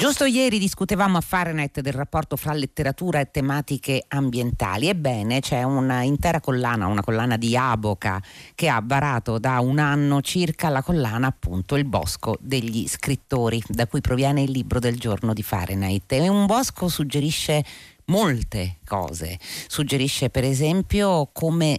Giusto ieri discutevamo a Fahrenheit del rapporto fra letteratura e tematiche ambientali. Ebbene, c'è un'intera collana, una collana di Aboca, che ha varato da un anno circa la collana appunto Il Bosco degli scrittori, da cui proviene il libro del giorno di Fahrenheit. E un bosco suggerisce molte cose. Suggerisce per esempio come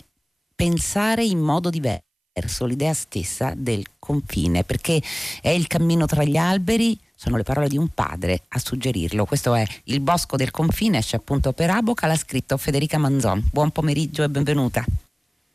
pensare in modo diverso l'idea stessa del confine, perché è il cammino tra gli alberi sono le parole di un padre a suggerirlo. Questo è Il bosco del confine, esce appunto per Aboca, l'ha scritto Federica Manzon. Buon pomeriggio e benvenuta.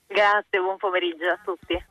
Grazie, buon pomeriggio a tutti.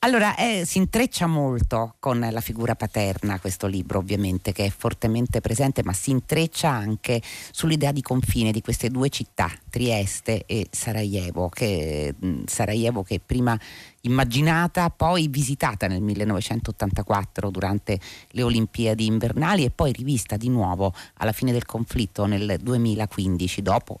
Allora, eh, si intreccia molto con la figura paterna questo libro, ovviamente, che è fortemente presente, ma si intreccia anche sull'idea di confine di queste due città, Trieste e Sarajevo, che, Sarajevo che prima immaginata, poi visitata nel 1984 durante le Olimpiadi invernali e poi rivista di nuovo alla fine del conflitto nel 2015, dopo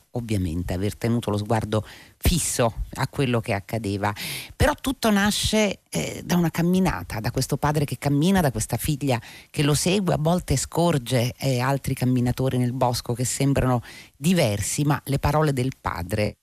ovviamente aver tenuto lo sguardo fisso a quello che accadeva. Però tutto nasce eh, da una camminata, da questo padre che cammina, da questa figlia che lo segue, a volte scorge eh, altri camminatori nel bosco che sembrano diversi, ma le parole del padre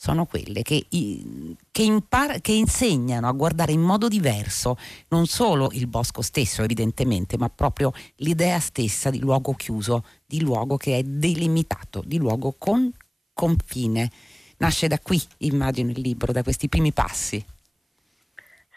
sono quelle che, che, impar- che, insegnano a guardare in modo diverso non solo il bosco stesso evidentemente, ma proprio l'idea stessa di luogo chiuso, di luogo che è delimitato, di luogo con confine. Nasce da qui, immagino, il libro, da questi primi passi.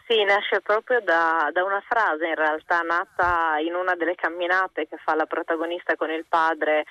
Sì, nasce proprio da, da, una frase in realtà nata in una delle camminate che fa la protagonista con il padre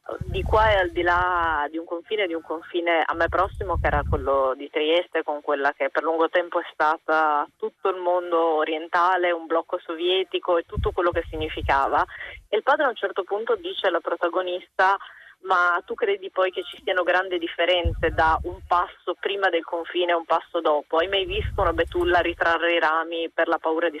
di qua e al di là di un confine, di un confine a me prossimo che era quello di Trieste con quella che per lungo tempo è stata tutto il mondo orientale, un blocco sovietico e tutto quello che significava. E il padre a un certo punto dice alla protagonista ma tu credi poi che ci siano grandi differenze da un passo prima del confine e un passo dopo? Hai mai visto una betulla ritrarre i rami per la paura di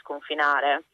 sconfinare?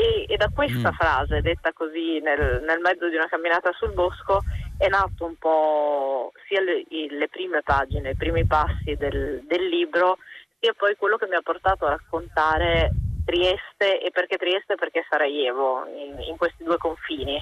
E, e da questa mm. frase, detta così nel, nel, mezzo di una camminata sul bosco, è nato un po' sia le, le prime pagine, i primi passi del, del, libro, sia poi quello che mi ha portato a raccontare Trieste e perché Trieste e perché Sarajevo, in, in questi due confini,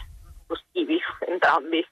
estivi entrambi.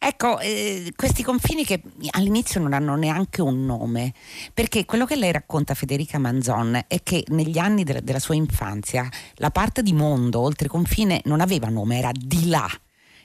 Ecco, eh, questi confini che all'inizio non hanno neanche un nome, perché quello che lei racconta Federica Manzon è che negli anni de- della sua infanzia la parte di mondo oltre confine non aveva nome, era di là.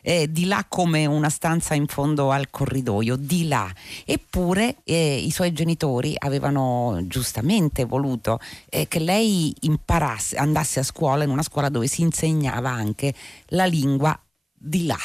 Eh, di là come una stanza in fondo al corridoio, di là. Eppure eh, i suoi genitori avevano giustamente voluto eh, che lei imparasse, andasse a scuola in una scuola dove si insegnava anche la lingua di là.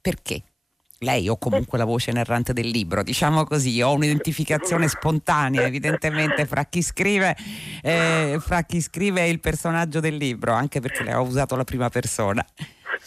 Perché? Lei o comunque la voce narrante del libro, diciamo così, ho un'identificazione spontanea evidentemente fra chi scrive, eh, fra chi scrive il personaggio del libro, anche perché le ho usato la prima persona.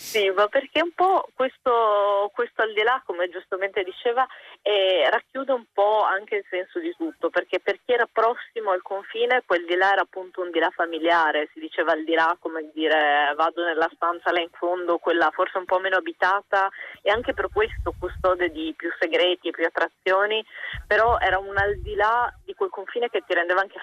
Sì, ma perché un po' questo, questo al di là, come giustamente diceva, eh, racchiude un po' anche il senso di tutto, perché per chi era prossimo al confine, quel di là era appunto un di là familiare, si diceva al di là come dire vado nella stanza là in fondo, quella forse un po' meno abitata e anche per questo custode di più segreti e più attrazioni, però era un al di là di quel confine che ti rendeva anche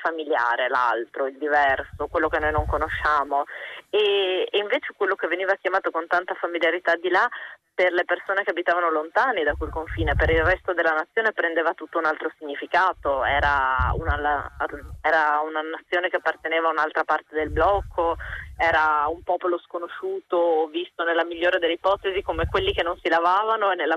familiare, l'altro, il diverso, quello che noi non conosciamo. E, e invece quello che veniva chiamato con tanta familiarità di là per le persone che abitavano lontani da quel confine, per il resto della nazione prendeva tutto un altro significato, era una, era una nazione che apparteneva a un'altra parte del blocco, era un popolo sconosciuto visto nella migliore delle ipotesi come quelli che non si lavavano e nella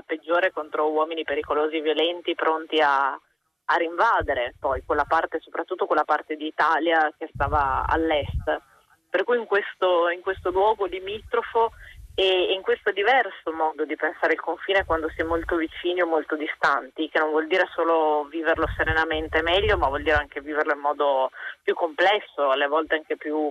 peggiore contro uomini pericolosi e violenti pronti a, a rinvadere poi quella parte, soprattutto quella parte d'Italia che stava all'est. Per cui in questo, in questo luogo limitrofo e in questo diverso modo di pensare il confine quando si è molto vicini o molto distanti, che non vuol dire solo viverlo serenamente meglio, ma vuol dire anche viverlo in modo più complesso, alle volte anche più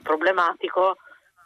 problematico,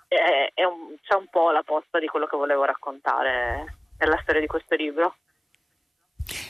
è, è un, c'è un po' la posta di quello che volevo raccontare nella storia di questo libro.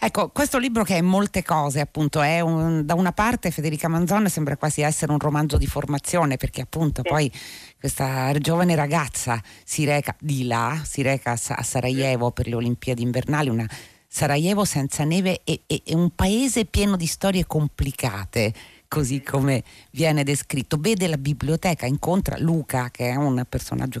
Ecco, questo libro che è molte cose, appunto, è un, da una parte Federica Manzon sembra quasi essere un romanzo di formazione, perché appunto sì. poi questa giovane ragazza si reca di là, si reca a Sarajevo per le Olimpiadi invernali, una Sarajevo senza neve e, e, e un paese pieno di storie complicate così come viene descritto. Vede la biblioteca, incontra Luca, che è un personaggio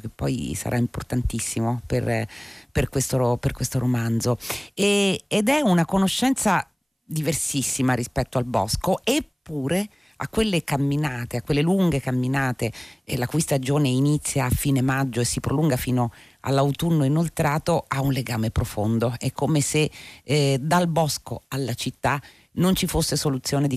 che poi sarà importantissimo per, per, questo, per questo, romanzo, e, ed è una conoscenza diversissima rispetto al bosco, eppure a quelle camminate, a quelle lunghe camminate, la cui stagione inizia a fine maggio e si prolunga fino all'autunno inoltrato, ha un legame profondo. È come se eh, dal bosco alla città non ci fosse soluzione di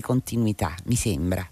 continuità, mi sembra.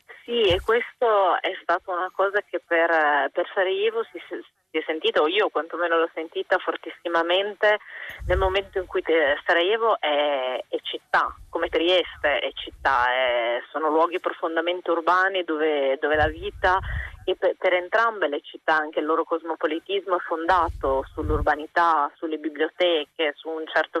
Sì, e questo è stata una cosa che per, per Sarajevo si, si, è sentita, o io quantomeno l'ho sentita fortissimamente nel momento in cui Sarajevo è, è città, come Trieste è città, è, sono luoghi profondamente urbani dove, dove la vita e per, per, entrambe le città anche il loro cosmopolitismo è fondato sull'urbanità, sulle biblioteche, su un certo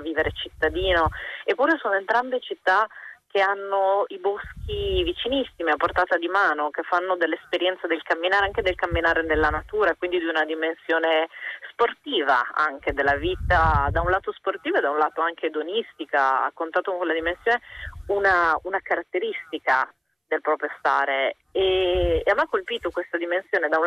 vivere cittadino, eppure sono entrambe città che hanno i boschi vicinissimi a portata di mano, che fanno dell'esperienza del camminare, anche del camminare nella natura, quindi di una dimensione sportiva anche della vita, da un lato sportivo e da un lato anche edonistica, ha contato con quella dimensione una, una caratteristica del proprio stare e, e a me ha colpito questa dimensione da un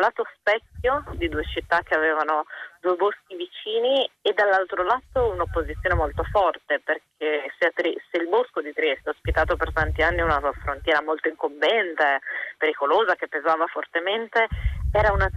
lato specchio di due città che avevano due boschi vicini e dall'altro lato un'opposizione molto forte perché se, se, il bosco di Trieste ha ospitato per tanti anni una frontiera molto incombente, pericolosa, che pesava fortemente, era una,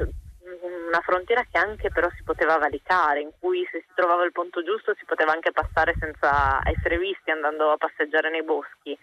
una frontiera che anche però si poteva valicare, in cui se si trovava il punto giusto si poteva anche passare senza essere visti andando a passeggiare nei boschi.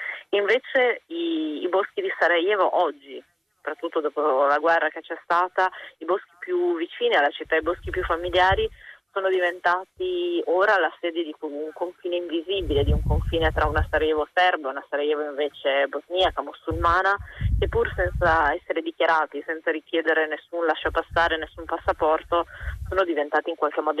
Invece i, i boschi di Sarajevo oggi, soprattutto dopo la guerra che c'è stata, i boschi più vicini alla città, i boschi più familiari, sono diventati ora la sede di un confine invisibile, di un confine tra una Sarajevo serba e una Sarajevo invece bosniaca, musulmana, che pur senza essere dichiarati, senza richiedere nessun lasciapassare, nessun passaporto, sono diventati in qualche modo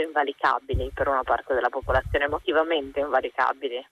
invalicabili per una parte della popolazione, emotivamente invalicabili.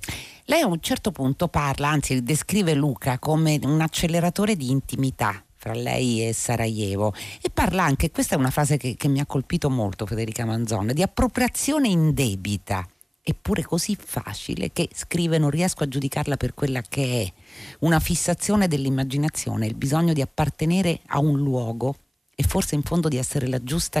Lei a un certo punto parla, anzi descrive Luca come un acceleratore di intimità fra lei e Sarajevo e parla anche, questa è una frase che, che mi ha colpito molto Federica Manzon, di appropriazione indebita eppure così facile che scrive non riesco a giudicarla per quella che è, una fissazione dell'immaginazione, il bisogno di appartenere a un luogo e forse in fondo di essere la giusta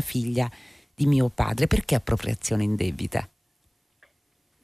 figlia di mio padre. Perché appropriazione indebita?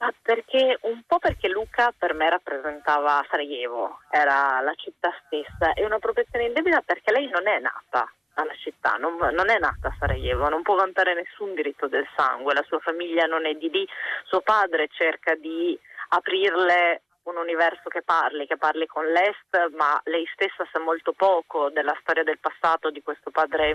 Ah, perché, un po' perché Luca per me rappresentava Sarajevo, era la città stessa e una protezione indebita perché lei non è nata alla città, non, non, è nata a Sarajevo, non può vantare nessun diritto del sangue, la sua famiglia non è di lì, suo padre cerca di aprirle un universo che parli, che parli con l'Est, ma lei stessa sa molto poco della storia del passato di questo padre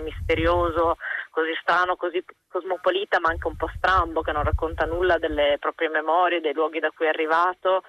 misterioso, così strano, così cosmopolita, ma anche un po' strambo, che non racconta nulla delle proprie memorie, dei luoghi da cui è arrivato.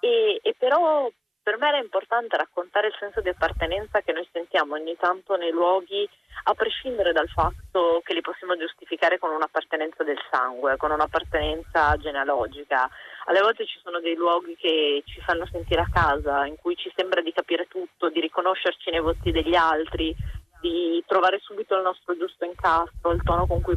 E, e però per me era importante raccontare il senso di appartenenza che noi sentiamo ogni tanto nei luoghi, a prescindere dal fatto che li possiamo giustificare con un'appartenenza del sangue, con un'appartenenza genealogica. Alle volte ci sono dei luoghi che ci fanno sentire a casa, in cui ci sembra di capire tutto, di riconoscerci nei voti degli altri, di trovare subito il nostro giusto incastro, il tono con cui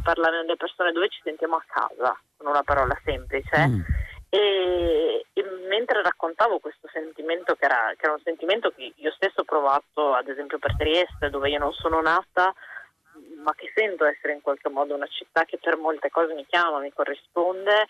parlare le persone, dove ci sentiamo a casa, con una parola semplice. Mm. E, e, mentre raccontavo questo sentimento, che era, che era, un sentimento che io stesso ho provato, ad esempio per Trieste, dove io non sono nata, ma che sento essere in qualche modo una città che per molte cose mi chiama, mi corrisponde.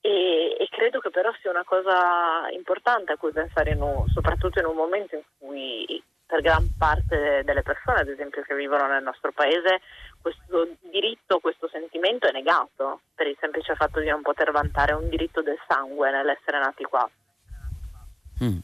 E, e credo che però sia una cosa importante a cui pensare, in un, soprattutto in un momento in cui per gran parte delle persone, ad esempio, che vivono nel nostro paese, questo diritto, questo sentimento è negato per il semplice fatto di non poter vantare un diritto del sangue nell'essere nati qua. Mm.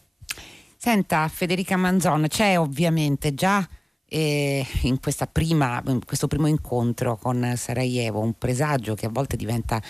Senta, Federica Manzon, c'è ovviamente già eh, in, prima, in questo primo incontro con Sarajevo un presagio che a volte diventa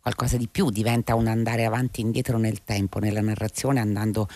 qualcosa di più, diventa un andare avanti e indietro nel tempo, nella narrazione, andando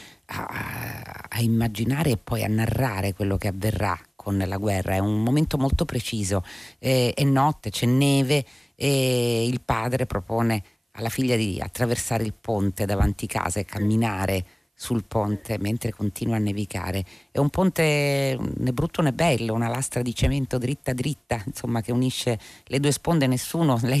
a, a, immaginare e poi a narrare quello che avverrà con la guerra. È un momento molto preciso. Eh, è notte, c'è neve e il padre propone alla figlia di attraversare il ponte davanti casa e camminare sul ponte mentre continua a nevicare. È un ponte né brutto né bello, una lastra di cemento dritta dritta, insomma, che unisce le due sponde. Nessuno, lei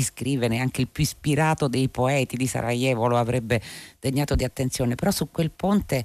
scrive, neanche il più ispirato dei poeti di Sarajevo lo avrebbe degnato di attenzione, però su quel ponte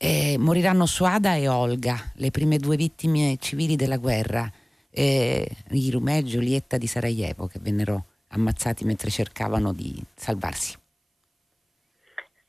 Eh, moriranno Suada e Olga, le prime due vittime civili della guerra, eh, Rumè e Giulietta di Sarajevo, che vennero ammazzati mentre cercavano di salvarsi.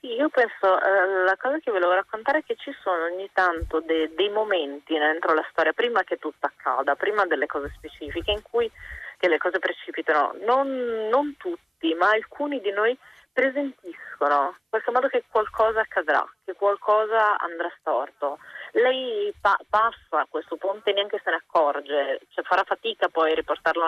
Io penso, eh, la cosa che volevo raccontare è che ci sono ogni tanto de- dei momenti dentro la storia, prima che tutto accada, prima delle cose specifiche, in cui le cose precipitano. Non, non tutti, ma alcuni di noi presentiscono in qualche modo che qualcosa accadrà, che qualcosa andrà storto. Lei pa- passa questo ponte e neanche se ne accorge, cioè farà fatica poi a riportarlo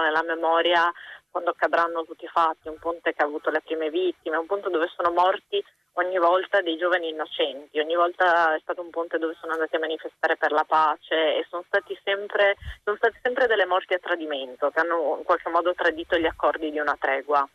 nella memoria quando accadranno tutti i fatti, un ponte che ha avuto le prime vittime, un ponte dove sono morti ogni volta dei giovani innocenti, ogni volta è stato un ponte dove sono andati a manifestare per la pace e sono sempre, sono state sempre delle morti a tradimento che hanno in qualche modo tradito gli accordi di una tregua.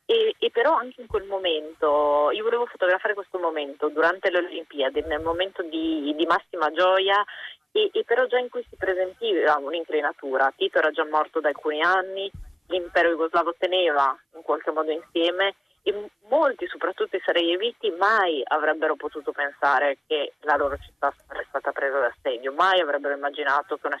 E, e, però anche in quel momento, io volevo fotografare questo momento durante le Olimpiadi, nel momento di, di massima gioia e, e, però già in cui si presentiva un'inclinatura. Tito era già morto da alcuni anni, l'impero jugoslavo teneva in qualche modo insieme e molti, soprattutto i sarajeviti, mai avrebbero potuto pensare che la loro città sarebbe stata presa d'assedio, mai avrebbero immaginato che una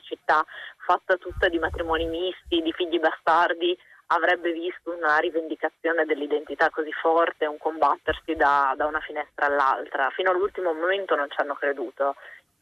città fatta tutta di matrimoni misti, di figli bastardi, avrebbe visto una rivendicazione dell'identità così forte, un combattersi da, da una finestra all'altra. Fino all'ultimo momento non ci hanno creduto.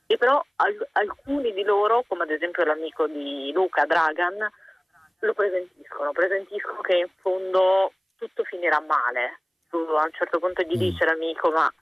E però al, alcuni di loro, come ad esempio l'amico di Luca Dragan, lo presentiscono, presentiscono che in fondo tutto finirà male. Tu a un certo punto gli mm. dice l'amico, ma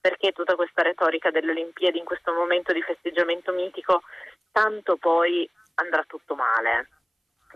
perché tutta questa retorica delle Olimpiadi in questo momento di festeggiamento mitico, tanto poi andrà tutto male.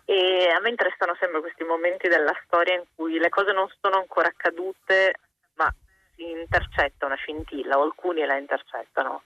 E a me interessano sempre questi momenti della storia in cui le cose non sono ancora accadute, ma si intercetta una scintilla o alcuni la intercettano.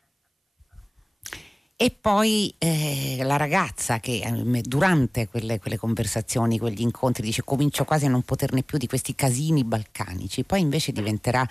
E poi eh, la ragazza che eh, durante quelle, quelle, conversazioni, quegli incontri, dice comincio quasi a non poterne più di questi casini balcanici, poi invece diventerà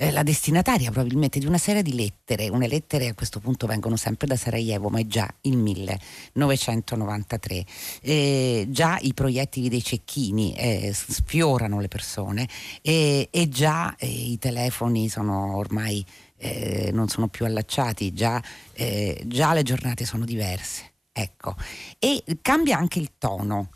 eh, la destinataria probabilmente di una serie di lettere. Une lettere a questo punto vengono sempre da Sarajevo, ma è già il 1993. Eh, già i proiettili dei cecchini eh, sfiorano le persone e già eh, i telefoni sono ormai eh, non sono più allacciati, già, già le giornate sono diverse. Ecco, e cambia anche il tono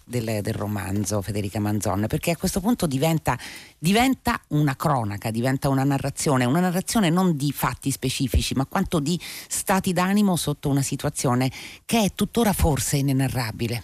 del, del, romanzo Federica Manzon, perché a questo punto diventa, diventa, una cronaca, diventa una narrazione, una narrazione non di fatti specifici, ma quanto di stati d'animo sotto una situazione che è tuttora forse inenarrabile.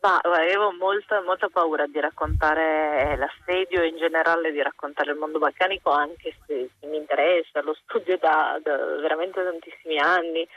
Ma avevo molta, molta paura di raccontare l'assedio in generale di raccontare il mondo balcanico, anche se, se mi interessa, lo studio da, da, veramente tantissimi anni,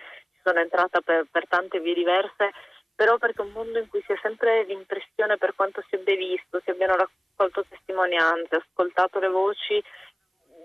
sono entrata per, per tante vie diverse, però perché è un mondo in cui si ha sempre l'impressione, per quanto si abbia visto, si abbiano raccolto testimonianze, ascoltato le voci,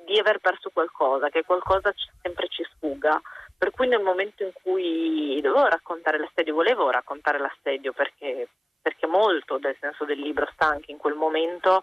di aver perso qualcosa, che qualcosa sempre ci sfuga. Per cui nel momento in cui dovevo raccontare l'assedio, volevo raccontare l'assedio perché perché molto del senso del libro sta anche in quel momento,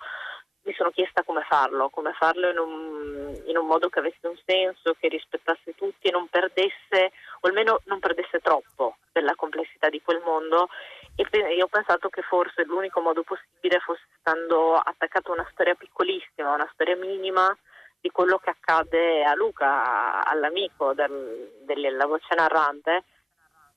mi sono chiesta come farlo, come farlo in un, in un, modo che avesse un senso, che rispettasse tutti e non perdesse, o almeno non perdesse troppo della complessità di quel mondo. E io ho pensato che forse l'unico modo possibile fosse stando attaccato a una storia piccolissima, una storia minima di quello che accade a Luca, all'amico del, della voce narrante,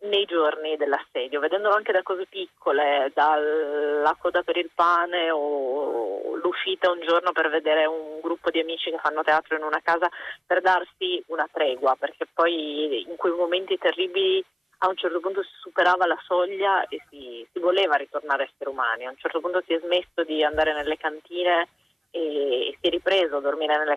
nei giorni dell'assedio, vedendolo anche da cose piccole, dalla coda per il pane o l'uscita un giorno per vedere un gruppo di amici che fanno teatro in una casa per darsi una tregua, perché poi in quei momenti terribili a un certo punto si superava la soglia e si, si voleva ritornare a essere umani, a un certo punto si è smesso di andare nelle cantine e si è ripreso a dormire nelle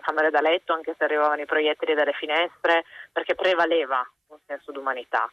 camere da letto anche se arrivavano i proiettili dalle finestre perché prevaleva un senso d'umanità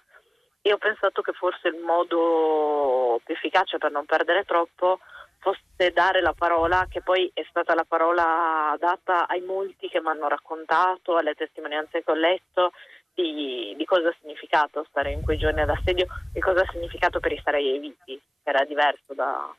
e ho pensato che forse il modo più efficace per non perdere troppo fosse dare la parola, che poi è stata la parola data ai molti che mi hanno raccontato, alle testimonianze che ho letto, di, di, cosa ha significato stare in quei giorni ad assedio e cosa ha significato per i sarajeviti, che era diverso da,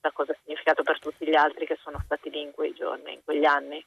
da cosa ha significato per tutti gli altri che sono stati lì in quei giorni, in quegli anni.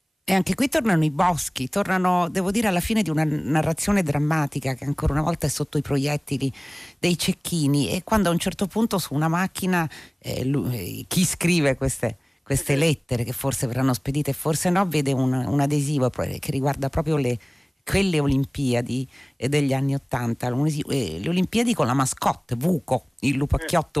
E anche qui tornano i boschi, tornano, devo dire, alla fine di una narrazione drammatica che ancora una volta è sotto i proiettili dei cecchini. E quando a un certo punto su una macchina eh, lui, eh, chi scrive queste, queste lettere che forse verranno spedite, forse no, vede un, un adesivo che riguarda proprio le, quelle Olimpiadi degli anni Ottanta, eh, le Olimpiadi con la mascotte Vuco, il lupacchiotto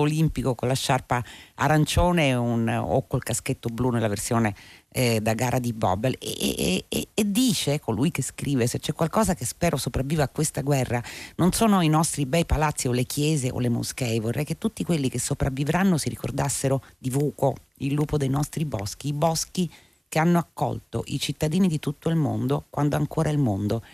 olimpico con la sciarpa arancione un, o col caschetto blu nella versione eh, da gara di Bobbel e, e, e, dice, colui che scrive, se c'è qualcosa che spero sopravviva a questa guerra, non sono i nostri bei palazzi o le chiese o le moschee, vorrei che tutti quelli che sopravvivranno si ricordassero di Vuco, il lupo dei nostri boschi, i boschi che hanno accolto i cittadini di tutto il mondo quando ancora il mondo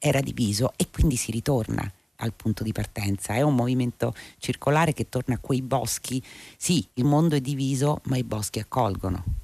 era diviso e quindi si ritorna al punto di partenza. È un movimento circolare che torna a quei boschi. Sì, il mondo è diviso, ma i boschi accolgono.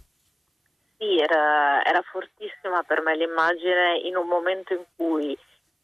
Sì, era, era fortissima per me l'immagine in un momento in cui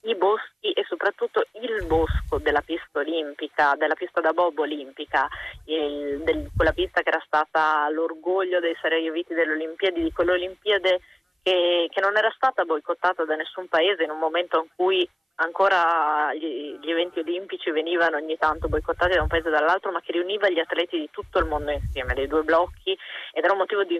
i boschi e soprattutto il bosco della pista olimpica, della pista da bob olimpica, il, del, quella pista che era stata l'orgoglio dei sarajeviti delle Olimpiadi, di quelle Olimpiadi che, che, non era stata boicottata da nessun paese in un momento in cui ancora gli, gli, eventi olimpici venivano ogni tanto boicottati da un paese o dall'altro, ma che riuniva gli atleti di tutto il mondo insieme, dei due blocchi, ed era un motivo di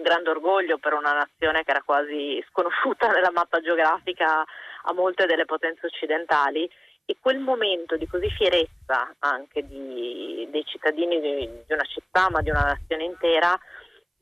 grande orgoglio per una nazione che era quasi sconosciuta nella mappa geografica a molte delle potenze occidentali. E quel momento di così fierezza anche di, dei cittadini di, di, una città ma di una nazione intera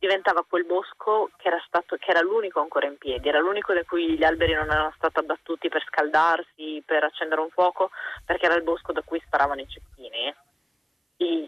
diventava quel bosco che era, stato, che era l'unico ancora in piedi, era l'unico da cui gli alberi non erano stati abbattuti per scaldarsi, per accendere un fuoco, perché era il bosco da cui sparavano i cecchini.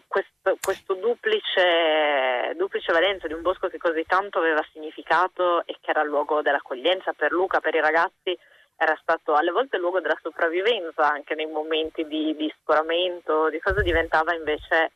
Questo, questo duplice, duplice valenza di un bosco che così tanto aveva significato e che era il luogo dell'accoglienza per Luca, per i ragazzi, era stato alle volte il luogo della sopravvivenza anche nei momenti di, di scoramento, di cosa diventava invece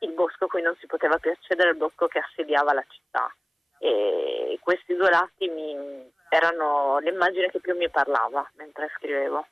il bosco cui non si poteva più accedere, il bosco che assediava la città. E questi due lati mi, erano l'immagine che più mi parlava mentre scrivevo.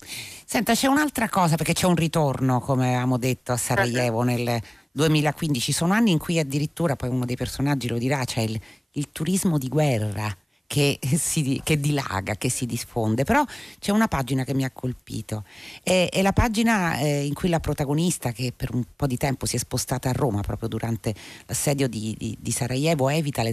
Senta, c'è un'altra cosa, perché c'è un ritorno, come avevamo detto, a Sarajevo nel 2015. Sono anni in cui addirittura, poi uno dei personaggi lo dirà, c'è il, il turismo di guerra che, si, che, dilaga, che si diffonde, però c'è una pagina che mi ha colpito, è, è la pagina eh, in cui la protagonista, che per un po' di tempo si è spostata a Roma proprio durante l'assedio di, di, di Sarajevo, evita le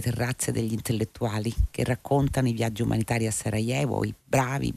terrazze degli intellettuali che raccontano i viaggi umanitari a Sarajevo, i bravi,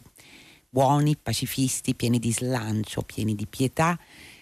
buoni, pacifisti, pieni di slancio, pieni di pietà,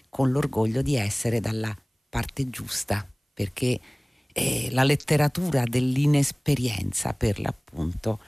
con l'orgoglio di essere dalla parte giusta, perché eh, la letteratura dell'inesperienza per l'appunto,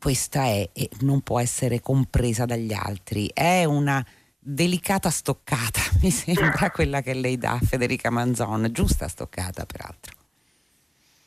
questa è e non può essere compresa dagli altri, è una delicata stoccata, mi sembra quella che lei dà a Federica Manzon, giusta stoccata peraltro.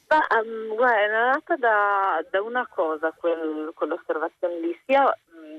Ma, um, guarda, è nata da, da, una cosa quel, quell'osservazione lì, sia.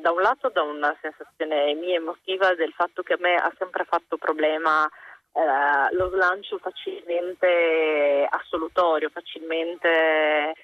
Da un lato da una sensazione mia emotiva del fatto che a me ha sempre fatto problema eh, lo slancio facilmente assolutorio, facilmente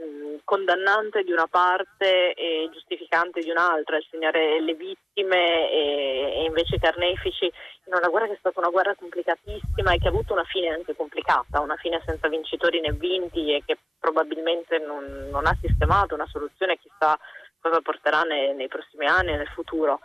mm, condannante di una parte e giustificante di un'altra, insegnare le vittime e, e, invece i carnefici in una guerra che è stata una guerra complicatissima e che ha avuto una fine anche complicata, una fine senza vincitori né vinti e che probabilmente non, non ha sistemato una soluzione, chissà cosa porterà nei, nei prossimi anni e nel futuro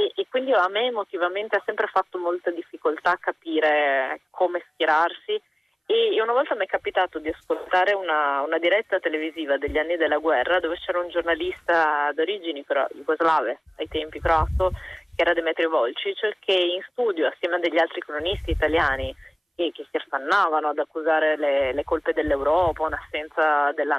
e, e, quindi a me emotivamente ha sempre fatto molta difficoltà capire come schierarsi. E una volta mi è capitato di ascoltare una, una diretta televisiva degli anni della guerra dove c'era un giornalista d'origini jugoslave ai tempi croato che era Demetrio Volcic che in studio assieme a degli altri cronisti italiani che, che si affannavano ad accusare le, le colpe dell'Europa, un'assenza della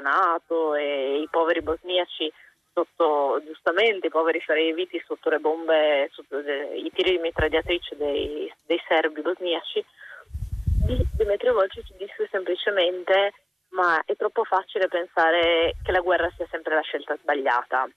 Nato e i poveri bosniaci sotto giustamente i poveri sareviti sotto le bombe, sotto le, i tiri di mitragliatrice dei, dei serbi bosniaci, Dimitrio Volci ci disse semplicemente ma è troppo facile pensare che la guerra sia sempre la scelta sbagliata.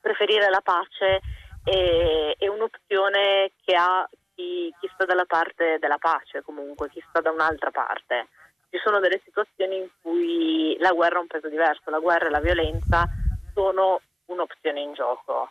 Preferire la pace è, è un'opzione che ha chi, chi sta dalla parte della pace comunque, chi sta da un'altra parte. Ci sono delle situazioni in cui la guerra ha un peso diverso, la guerra e la violenza sono un'opzione in gioco.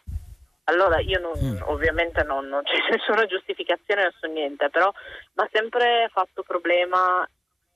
Allora io non, mm. ovviamente non, non c'è nessuna giustificazione, non so niente, però mi ha sempre fatto problema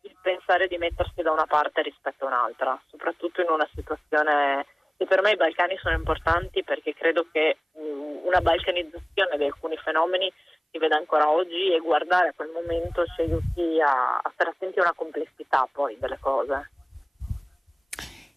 il pensare di mettersi da una parte rispetto a un'altra, soprattutto in una situazione e per me i Balcani sono importanti perché credo che una balcanizzazione di alcuni fenomeni si veda ancora oggi e guardare a quel momento ci aiuti a, a stare attenti a una complessità poi delle cose.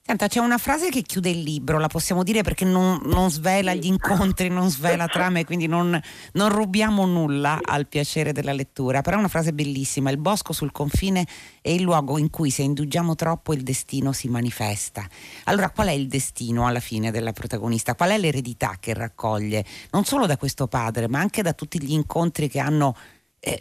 Senta, c'è una frase che chiude il libro, la possiamo dire perché non, non svela gli incontri, non svela trame, quindi non, non, rubiamo nulla al piacere della lettura, però è una frase bellissima, il bosco sul confine è il luogo in cui se indugiamo troppo il destino si manifesta. Allora qual è il destino alla fine della protagonista? Qual è l'eredità che raccoglie non solo da questo padre, ma anche da tutti gli incontri che hanno eh,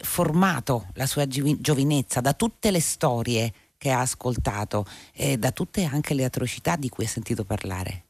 formato la sua giovinezza, da tutte le storie che ha ascoltato e da tutte anche le atrocità di cui ha sentito parlare?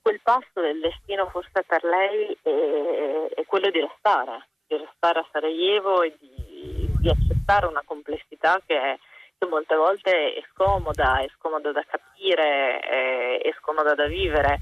Quel passo del destino forse per lei è, è quello di restare, di restare a Sarajevo e di, di accettare una complessità che, che, molte volte è scomoda, è scomoda da capire, è, è scomoda da vivere,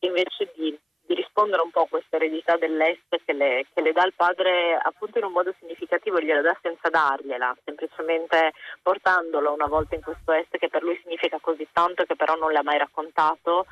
invece di di rispondere un po' a questa eredità dell'Est che le, che le, dà il padre appunto in un modo significativo, gliela dà senza dargliela, semplicemente portandolo una volta in questo Est che per lui significa così tanto che però non le ha mai raccontato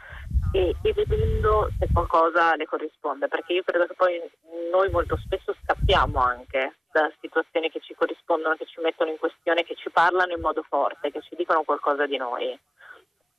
e, e vedendo se qualcosa le corrisponde, perché io credo che poi noi molto spesso scappiamo anche da situazioni che ci corrispondono, che ci mettono in questione, che ci parlano in modo forte, che ci dicono qualcosa di noi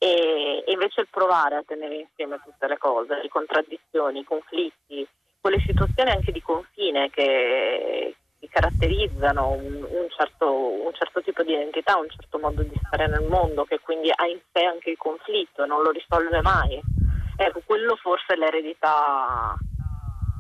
e, invece il provare a tenere insieme tutte le cose, le contraddizioni, i conflitti, quelle situazioni anche di confine che, caratterizzano un, un, certo, un, certo, tipo di identità, un certo modo di stare nel mondo, che quindi ha in sé anche il conflitto, non lo risolve mai. Ecco, quello forse è l'eredità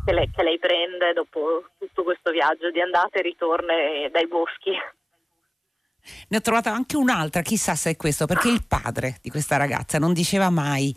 che lei, che lei prende dopo tutto questo viaggio di andata e ritorno dai boschi. Ne ho trovata anche un'altra, chissà se è questo, perché il padre di questa ragazza non diceva mai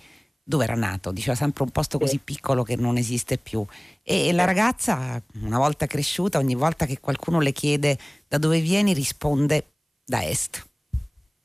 dove era nato, diceva sempre un posto così piccolo che non esiste più. E la ragazza, una volta cresciuta, ogni volta che qualcuno le chiede da dove vieni, risponde da est.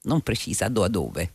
Non precisa do a dove.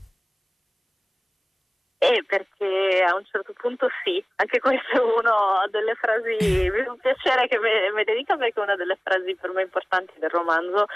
Eh, perché a un certo punto sì, anche questa è una delle frasi, mi fa piacere che me, me dedica perché è una delle frasi per me importanti del romanzo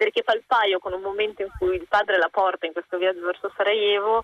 perché fa il paio con un momento in cui il padre la porta in questo viaggio verso Sarajevo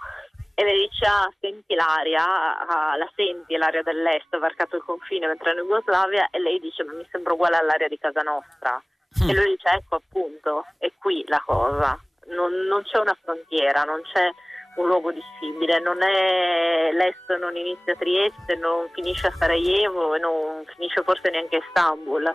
e le dice ah senti l'aria, ah, la senti l'aria dell'est, ha varcato il confine mentre in Jugoslavia? E lei dice ma mi sembra uguale all'aria di casa nostra. Mm. e lui dice ecco appunto è qui la cosa, non, non c'è una frontiera, non c'è un luogo dissimile, non è l'est non inizia a Trieste, non finisce a Sarajevo e non finisce forse neanche a Istanbul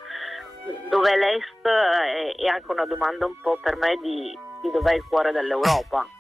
dov'è l'Est è anche una domanda un po' per me di, di dov'è il cuore dell'Europa.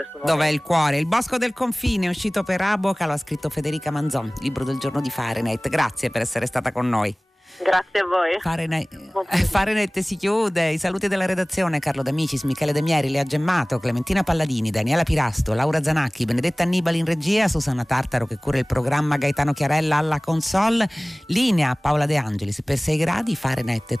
Dov'è il cuore? Il bosco del confine, uscito per Aboca, lo ha scritto Federica Manzon, libro del giorno di Fahrenheit. Grazie per essere stata con noi. Grazie a voi. Fahrenheit, Fahrenheit si chiude. I saluti della redazione: Carlo D'Amicis, Michele De Mieri, Lea Gemmato, Clementina Palladini, Daniela Pirasto, Laura Zanacchi, Benedetta Annibali in regia, Susanna Tartaro che cura il programma, Gaetano Chiarella alla console. Linea Paola De Angelis per 6 gradi. Fahrenheit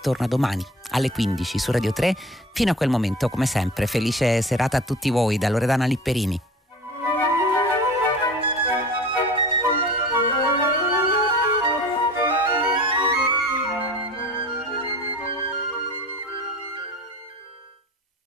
torna domani alle 15 su Radio 3. Fino a quel momento, come sempre, felice serata a tutti voi da Loredana Lipperini.